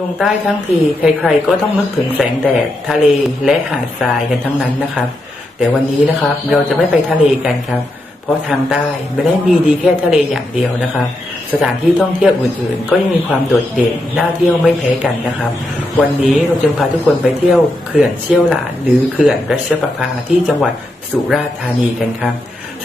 ลงใต้ทั้งทีใครๆก็ต้องนึกถึงแสงแดดทะเลและหาดทรายกันทั้งนั้นนะครับ แต่วันนี้นะครับเราจะไม่ไปทะเลกันครับ เพราะทางใต้ไม่ได้มีดีแค่ทะเลอย่างเดียวนะครับ สถานที่ท่องเที่ยวอื่นๆ ก็ยังมีความโดดเด่นน่าเที่ยวไม่แพ้กันนะครับ วันนี้เราจึงพาทุกคนไปเที่ยวเขื่อนเชี่ยวหลาน หรือเขื่อนรัชประภาที่จังหวัดสุราษฎร์ธานีกันครับ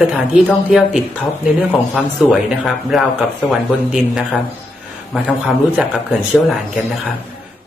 สถานที่ท่องเที่ยวติดท็อปในเรื่องของความสวยนะครับ ราวกับสวรรค์บนดินนะครับ มาทำความรู้จักกับเขื่อนเชี่ยวหลานกันนะครับ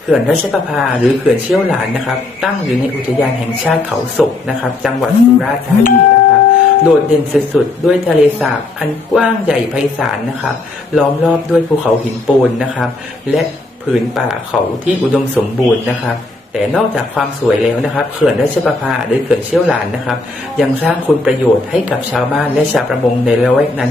เขื่อนรัชประภาหรือเขื่อนเชี่ยวหลานนะครับ ตั้งอยู่ในอุทยานแห่งชาติเขาศกนะครับ จังหวัดสุราษฎร์ธานีนะครับ โดดเด่นสุดๆด้วยทะเลสาบอันกว้างใหญ่ไพศาลนะครับ ล้อมรอบด้วยภูเขาหินปูนนะครับ และผืนป่าเขาที่อุดมสมบูรณ์นะครับ แต่นอกจากความสวยแล้วนะครับเขื่อนรัชประภาหรือเขื่อนเชี่ยวหลานนะครับ ยังสร้างคุณประโยชน์ให้กับชาวบ้านและชาวประมงในละแวกนั้น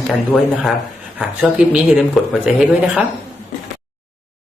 กันด้วยนะครับ หากชอบคลิปนี้อย่าลืมกดหัวใจให้ด้วยนะครับ